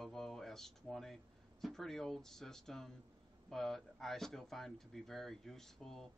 Lenovo S20. It's a pretty old system, but I still find it to be very useful.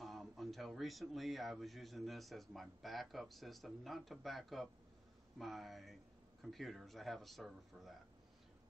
Um, until recently, I was using this as my backup system, not to back up my computers. I have a server for that.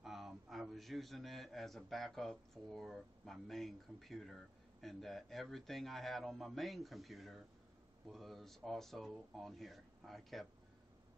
Um, I was using it as a backup for my main computer, and that everything I had on my main computer was also on here. I kept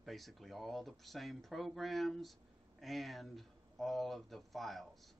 basically all the same programs and all of the files.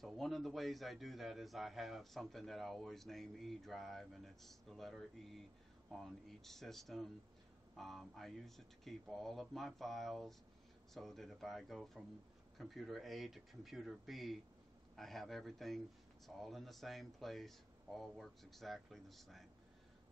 So one of the ways I do that is I have something that I always name E drive and it's the letter E on each system. Um, I use it to keep all of my files so that if I go from computer A to computer B, I have everything, it's all in the same place, all works exactly the same.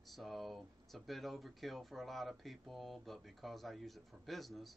So it's a bit overkill for a lot of people, but because I use it for business,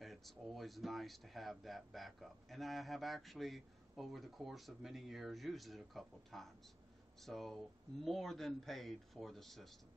it's always nice to have that backup. And I have actually over the course of many years used it a couple times. So more than paid for the system.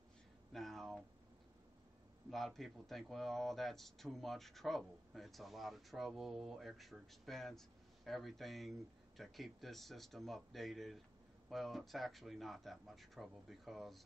Now, a lot of people think, well, that's too much trouble. It's a lot of trouble, extra expense, everything to keep this system updated. Well, it's actually not that much trouble because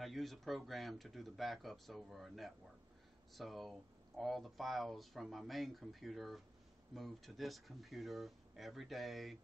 I use a program to do the backups over a network. So all the files from my main computer move to this computer every day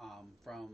um, from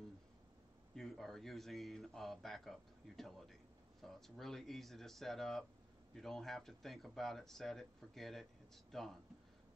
you are using a backup utility. So it's really easy to set up. You don't have to think about it, set it, forget it, it's done.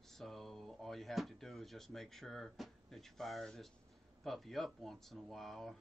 So all you have to do is just make sure that you fire this puppy up once in a while,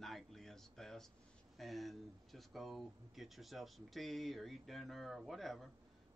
nightly is best, and just go get yourself some tea or eat dinner or whatever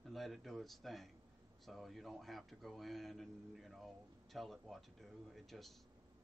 and let it do its thing. So you don't have to go in and, you know, tell it what to do. It just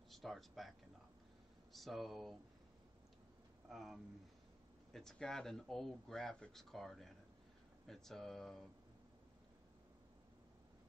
starts backing up. So um, it's got an old graphics card in it. It's a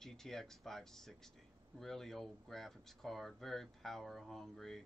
GTX 560. Really old graphics card, very power hungry.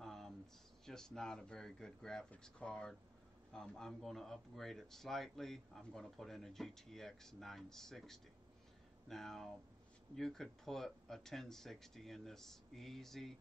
Um, it's just not a very good graphics card. Um, I'm going to upgrade it slightly. I'm going to put in a GTX 960. Now, you could put a 1060 in this easy,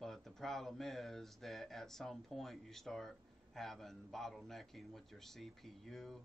but the problem is that at some point you start having bottlenecking with your CPU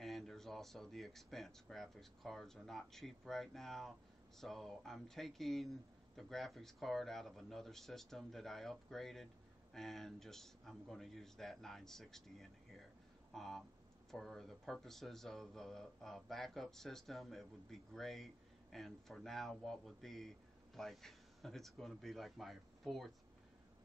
and there's also the expense. Graphics cards are not cheap right now, so I'm taking the graphics card out of another system that I upgraded and just I'm going to use that 960 in here. Um, for the purposes of a, a, backup system, it would be great. And for now, what would be like, it's going to be like my fourth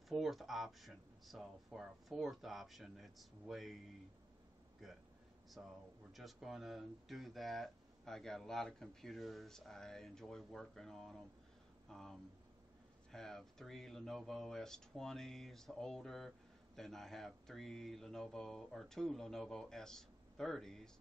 fourth option. So for a fourth option, it's way good. So we're just going to do that. I got a lot of computers. I enjoy working on them. Um, have three Lenovo S20s, older. Then I have three Lenovo or two Lenovo S 30s,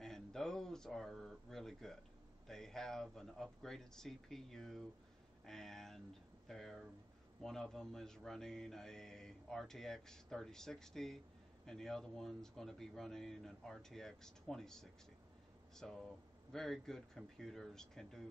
and those are really good. They have an upgraded CPU, and they're one of them is running a RTX 3060, and the other one's going to be running an RTX 2060. So very good computers can do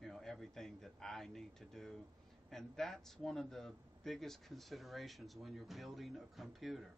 you know everything that I need to do and that's one of the biggest considerations when you're building a computer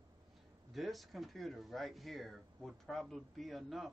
this computer right here would probably be enough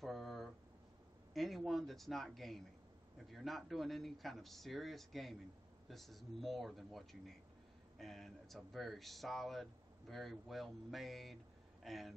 for anyone that's not gaming. If you're not doing any kind of serious gaming, this is more than what you need. And it's a very solid, very well made, and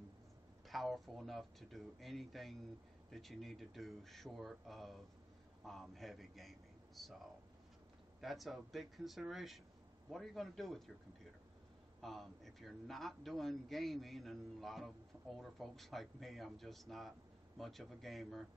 powerful enough to do anything that you need to do short of um, heavy gaming. So that's a big consideration. What are you going to do with your computer? Um, if you're not doing gaming, and a lot of older folks like me, I'm just not much of a gamer.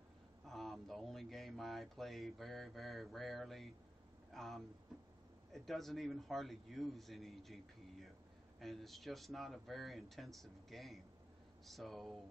Um, the only game I play very, very rarely, um, it doesn't even hardly use any GPU. And it's just not a very intensive game. So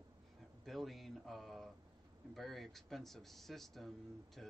building a very expensive system to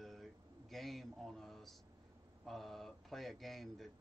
game on a, uh, play a game that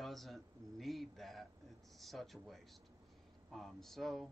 doesn't need that, it's such a waste. Um, so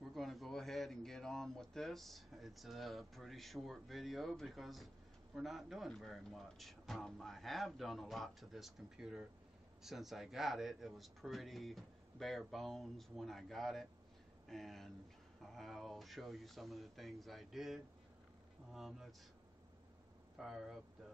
we're going to go ahead and get on with this. It's a pretty short video because we're not doing very much. Um, I have done a lot to this computer since I got it. It was pretty bare bones when I got it, and I'll show you some of the things I did. Um, let's fire up the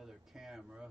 other camera.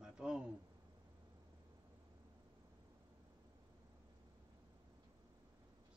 My phone.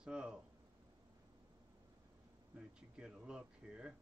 So, let you get a look here.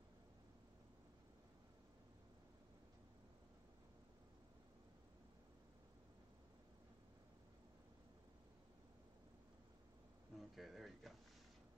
Okay, there you go.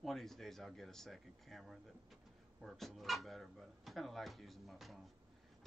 One of these days I'll get a second camera that works a little better, but I kind of like using my phone.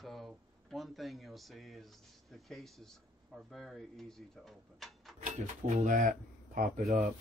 So one thing you'll see is the cases are very easy to open. Just pull that, pop it up.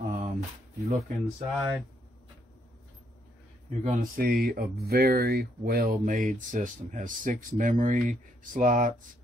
Um, you look inside, you're going to see a very well made system. It has six memory slots,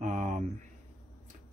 um,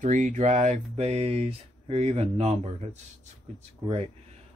three drive bays, they're even numbered. It's it's, it's great.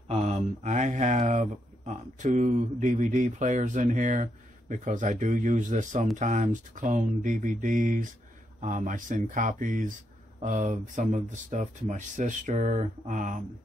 Um, I have um, two DVD players in here because I do use this sometimes to clone DVDs. Um, I send copies of some of the stuff to my sister. Um,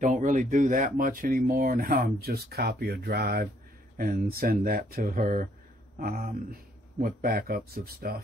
don't really do that much anymore. Now I'm just copy a drive and send that to her um, with backups of stuff.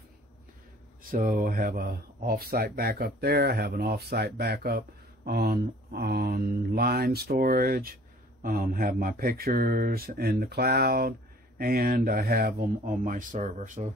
So I have a offsite backup there. I have an offsite backup on online storage. Um, have my pictures in the cloud and I have them on my server. So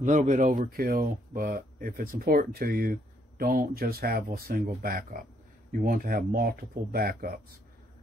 a little bit overkill, but if it's important to you, don't just have a single backup. You want to have multiple backups,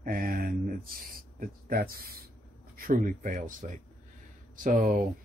and it's, it's that's truly fail safe. So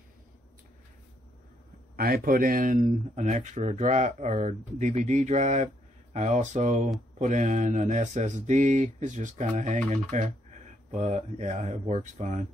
I put in an extra drive or DVD drive. I also put in an SSD. It's just kind of hanging there, but yeah, it works fine.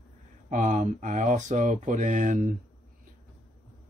Um, I also put in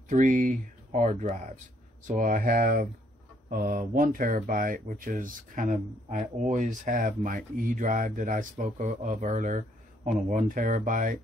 three hard drives. So I have uh, one terabyte, which is kind of, I always have my E drive that I spoke of earlier on a one terabyte.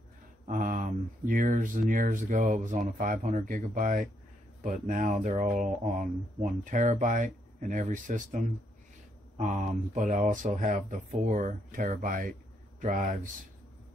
Um, years and years ago, it was on a 500 gigabyte, but now they're all on one terabyte in every system. Um, but I also have the four terabyte drives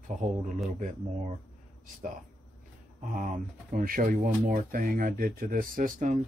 to hold a little bit more stuff. Um, I'm going to show you one more thing I did to this system.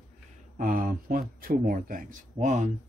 Um, well, two more things. One,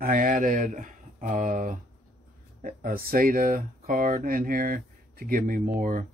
I added uh, a SATA card in here to give me more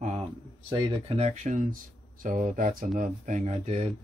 um, SATA connections. So that's another thing I did.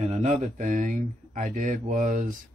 And another thing I did was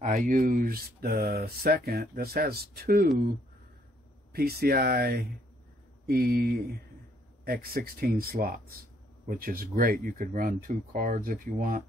I used the second, this has two PCI X16 slots, which is great. You could run two cards if you want.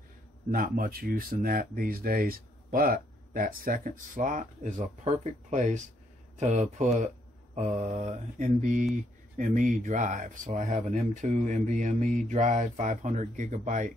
Not much use in that these days, but that second slot is a perfect place to put uh, a NVMe drive. So I have an M2 NVMe drive, 500 gigabyte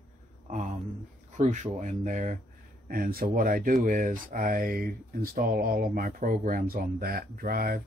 um, Crucial in there. And so what I do is I install all of my programs on that drive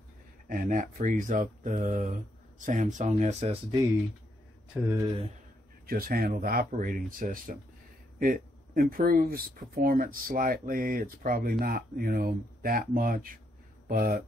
and that frees up the Samsung SSD to just handle the operating system. It improves performance slightly. It's probably not, you know, that much, but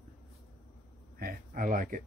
hey, I like it.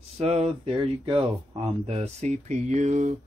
So there you go. Um, the CPU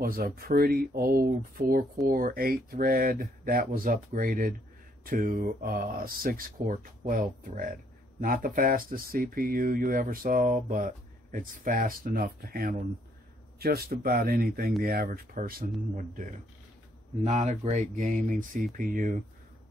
was a pretty old 4-core 8-thread. That was upgraded to uh, 6-core 12-thread. Not the fastest CPU you ever saw, but it's fast enough to handle just about anything the average person would do. Not a great gaming CPU,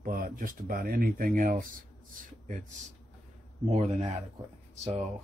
but just about anything else, it's, it's more than adequate. So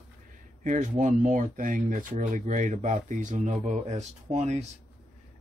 here's one more thing that's really great about these Lenovo S20s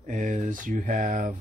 is you have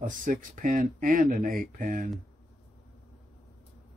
a 6 pin and an 8 pin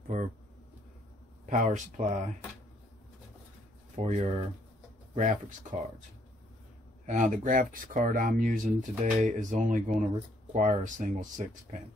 for power supply for your graphics cards. Now the graphics card I'm using today is only going to require a single 6 pin.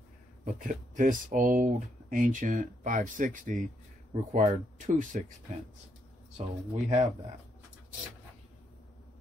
But th this old ancient 560 required two six pins. So we have that.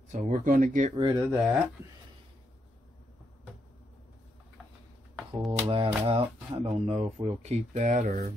So we're going to get rid of that. Pull that out. I don't know if we'll keep that or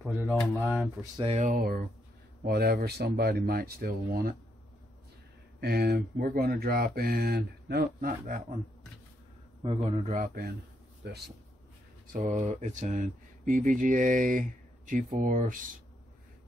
put it online for sale or whatever. Somebody might still want it. And we're going to drop in, no, not that one. We're going to drop in this one. So uh, it's an EVGA GeForce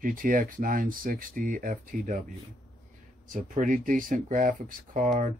GTX 960 FTW. It's a pretty decent graphics card.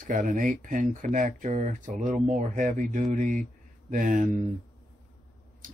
It's got an 8 pin connector. It's a little more heavy duty than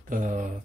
the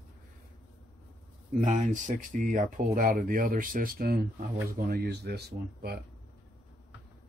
960 I pulled out of the other system. I was going to use this one, but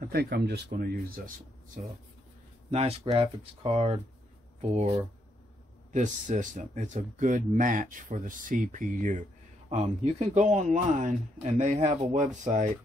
I think I'm just going to use this one. So, nice graphics card for this system. It's a good match for the CPU. Um, you can go online and they have a website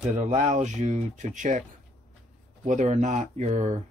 that allows you to check whether or not your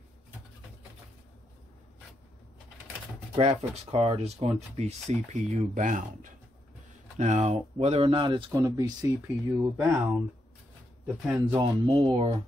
graphics card is going to be CPU bound. Now, whether or not it's going to be CPU bound depends on more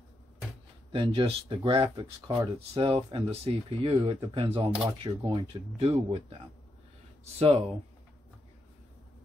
than just the graphics card itself and the CPU. It depends on what you're going to do with them. So,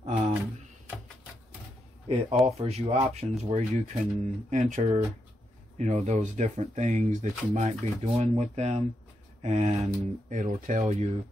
um, it offers you options where you can enter, you know, those different things that you might be doing with them. And it'll tell you,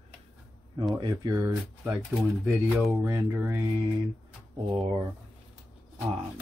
you know, if you're like doing video rendering or um,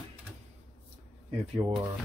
if you're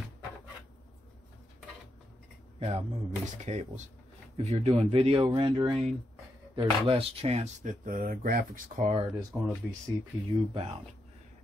yeah, move these cables. If you're doing video rendering, there's less chance that the graphics card is going to be CPU bound.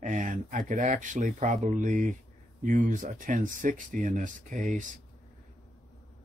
And I could actually probably use a 1060 in this case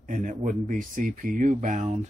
and it wouldn't be CPU bound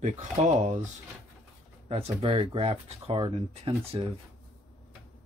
because that's a very graphics card intensive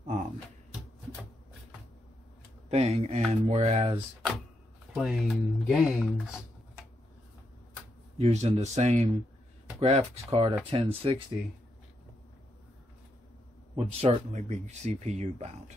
um, thing and whereas playing games using the same graphics card, a 1060, would certainly be CPU bound.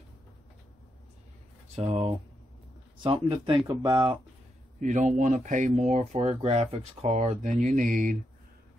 So, something to think about. You don't want to pay more for a graphics card than you need.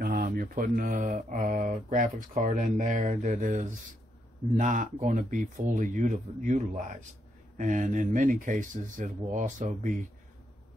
Um, you're putting a, a, graphics card in there that is not going to be fully util utilized. And in many cases, it will also be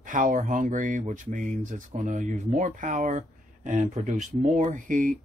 power hungry, which means it's going to use more power and produce more heat,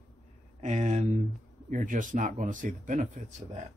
and you're just not going to see the benefits of that.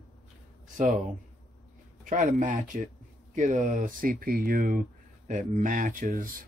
So, try to match it. Get a CPU that matches,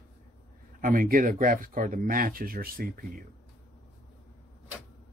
I mean, get a graphics card that matches your CPU.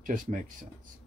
Just makes sense.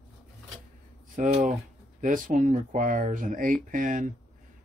So, this one requires an 8 pin.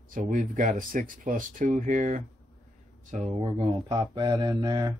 So, we've got a 6 plus 2 here. So we're going to pop that in there.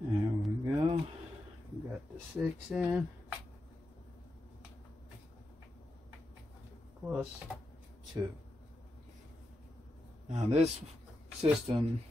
There we go. We got the six in. Plus two. Now this system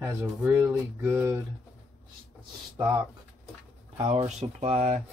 has a really good stock power supply.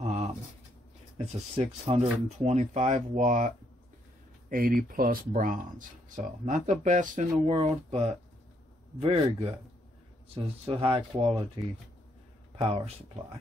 Um, it's a 625 watt, 80 plus bronze. So not the best in the world, but very good. So it's a high quality power supply.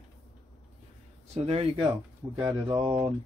So there you go. We got it all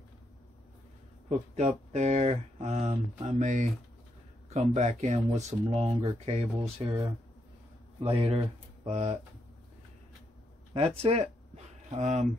hooked up there. Um, I may come back in with some longer cables here later but that's it um,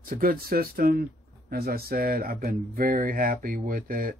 it's a good system as I said I've been very happy with it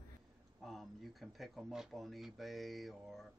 um, you can pick them up on eBay or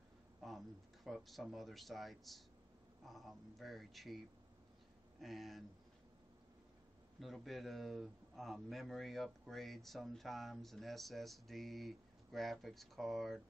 some other sites um, very cheap and a little bit of um, memory upgrade sometimes an SSD graphics card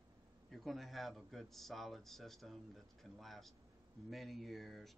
you're going to have a good solid system that can last many years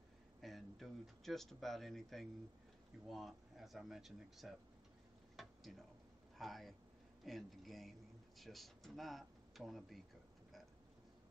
and do just about anything you want, as I mentioned, except, you know, high end gaming. It's just not going to be good for that.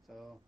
So,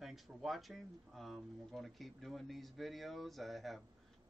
thanks for watching. Um, we're going to keep doing these videos. I have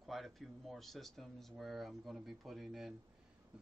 quite a few more systems where I'm going to be putting in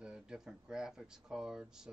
the different graphics cards. So,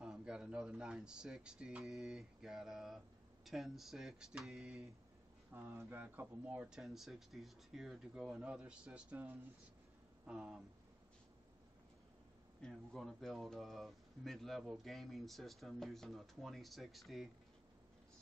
um, got another 960, got a 1060, uh, got a couple more 1060s here to go in other systems. Um, and we're going to build a mid-level gaming system using a 2060.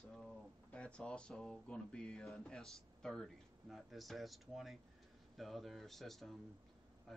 So that's also going to be an S30, not this S20. The other system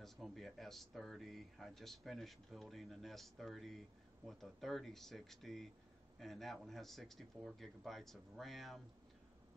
is going to be an S30. I just finished building an S30 with a 3060 and that one has 64 gigabytes of RAM.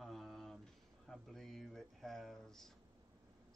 Um, I believe it has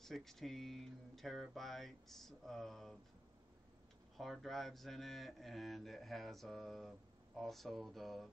16 terabytes of hard drives in it, and it has a also the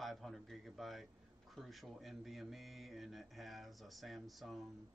500 gigabyte Crucial NVMe, and it has a Samsung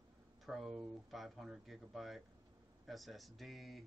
Pro 500 gigabyte SSD.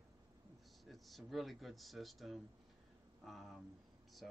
It's, it's a really good system. Um, so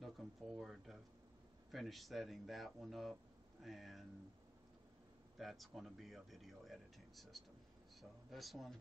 looking forward to finish setting that one up and that's going to be a video editing system. So this one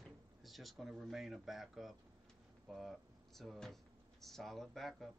is just going to remain a backup, but it's a solid backup.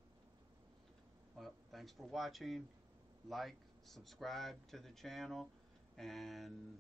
Well, thanks for watching. Like, subscribe to the channel, and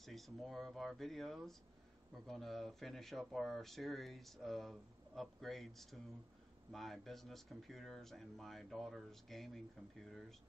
see some more of our videos. We're going to finish up our series of upgrades to my business computers and my daughter's gaming computers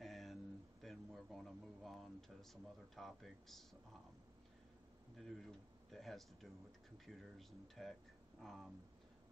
and then we're going to move on to some other topics um, that has to do with computers and tech um,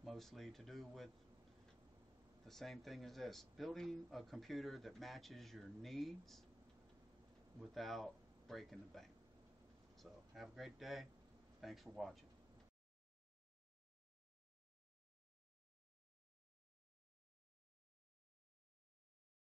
mostly to do with the same thing as this. Building a computer that matches your needs without breaking the bank. So have a great day. Thanks for watching